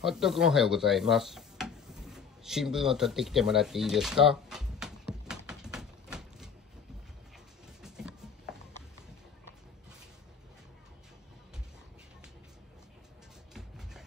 ホットくんおはようございます。新聞を取ってきてもらっていいですか？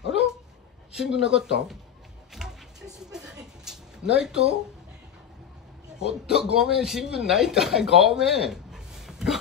あら？新聞なかった？ないと？ほんとごめん新聞ないと。ごめん。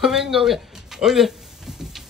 ごめんごめん。おいで。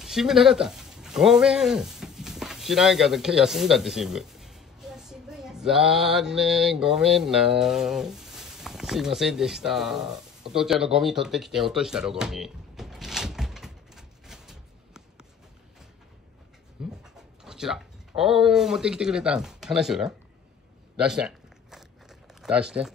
新聞なかった。ごめん。知らんけど今日休みだって新聞。残念ごめんな。すいませんでした。お父ちゃんのゴミ取ってきて落としたろゴミ。こちら。おお持ってきてくれたん。話をな。出して。出して。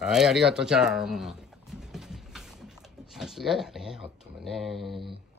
はいありがとうちゃん。さすがやねホットもね。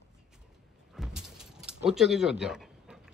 おっちゃけ上手やん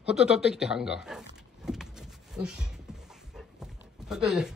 ホット取ってきてハンガー。よし。取っておいで。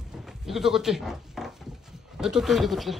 行くぞこっち。はい取っておいでこっち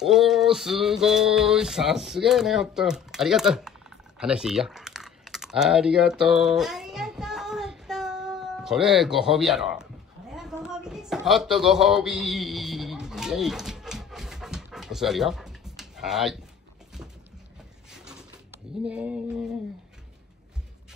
おーすごい。さすがやねホットありがとう。話していいよ。ありがとう。ありがとう、ホット。これご褒美やろ。これはご褒美でしょ。ホットご褒美。イェイ。お座りよはい。いいね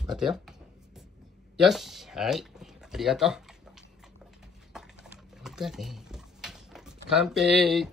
待てよ。よし。はい。ありがとう。ほんとやね。完璧。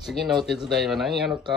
次のお手伝いは何やろか。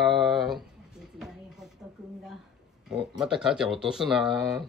お手伝いホットくんが。おまた母ちゃん落とすな。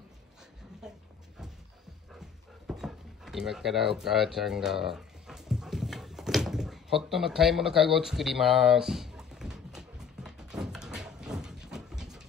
今からお母ちゃんがホットの買い物かごを作ります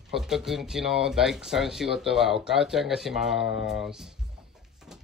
ホットくんちの大工さん仕事はお母ちゃんがします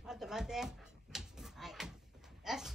待って待って。はい。よし。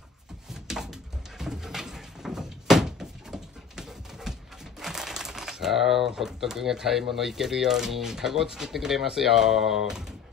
さあホットくんが買い物行けるようにかごを作ってくれますよ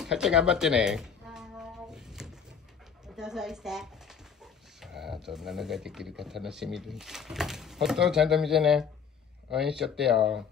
母ちゃん頑張ってねはーい。お父さんして。どんなのができるか楽しみです。ホットをちゃんと見てね。応援しちゃってよ。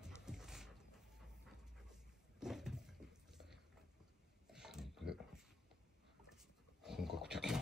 本格的や。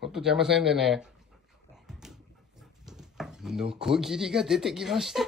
ホット邪魔せんでね。ノコギリが出てきました。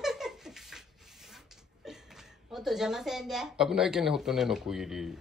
ホット邪魔せんで。危ないけんねホットねノコギリ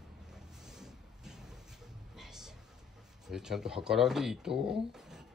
えちゃんと測らんでいいと？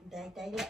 大体で。いき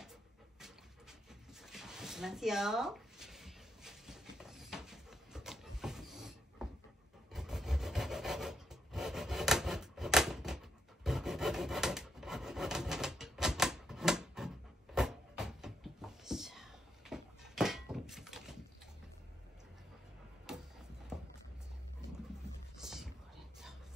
ますよ。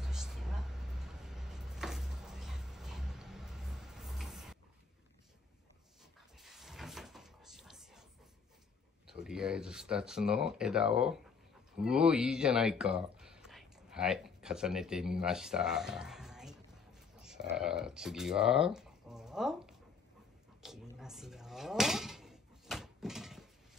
としてはとりあえず2つの枝をうおいいじゃないか。はい重ねてみました。はい。さあ次は？ここを切りますよ。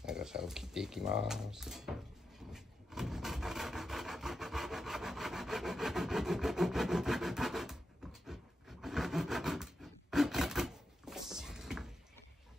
長さを切っていきます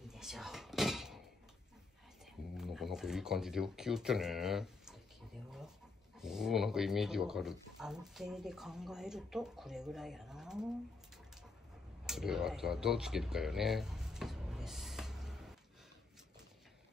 いいでしょううんなかなかいい感じで大きいよっちゃね。おおなんかイメージわかる。安定で考えるとこれぐらいやな。それをあとはどうつけるかよね。そうです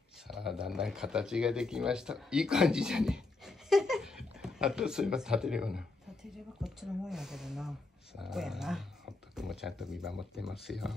さあだんだん形ができました。いい感じじゃね。あとそういえば立てるような。立てればこっちのもんやけどな。さここやな。あホットくんもちゃんと見守ってますよ。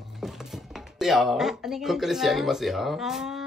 いやお願いします。ここから仕上げますよは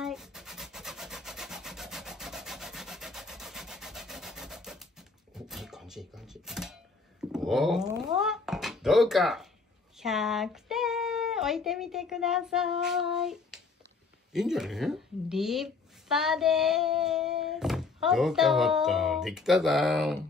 ーいいい感じいい感じ。おおどうか？100点置いてみてください。いいんじゃね？立派です。どうか？ホットできたざん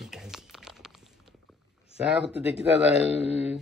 いい感じ。さあホットできただよ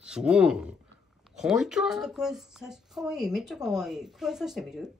すごい。かわいい？ちょっと加えさしかわいい。めっちゃかわいい。加えさせてみる？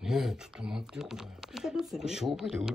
ねえちょっと待ってよこれ。一回どうする？これ商売で売る？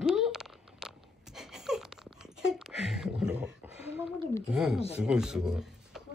このままでもいけそううんすごいすごい。加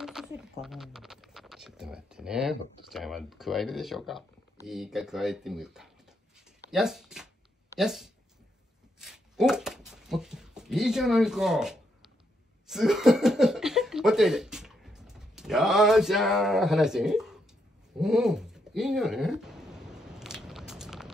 えさせるかな。ちょっと待ってね。ホットちゃんは加えるでしょうか。いいか加えてみるか。よし。よし。おおいいじゃないか。すごい。持っておいでよーしゃー。話して。うん。いいんじゃね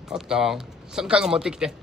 ホット。そのカゴ持ってきて。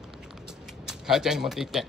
母ちゃんに持って行って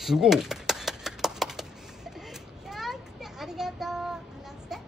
すごい。100点ありがとう。話して。あ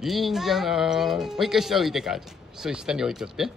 いいんじゃない？もう一回下置いてかそれ下に置いとって。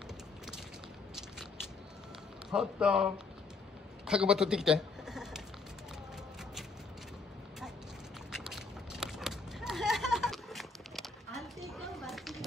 ホットカゴバ取ってきて。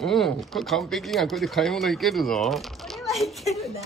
うん。これ完璧やん。これで買い物行けるぞ。これはいけるな。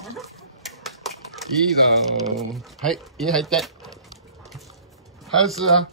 いいぞ。はい。家入ってハウス。は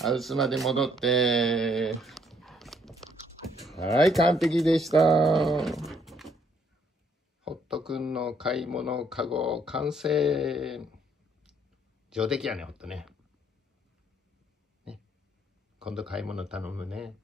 ハウスまで戻って。はい完璧でした。ホットくんの買い物かご完成。上出来やねホットね。ね。今度買い物頼むね。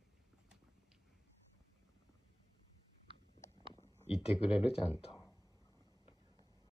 行ってくれる？ちゃんと。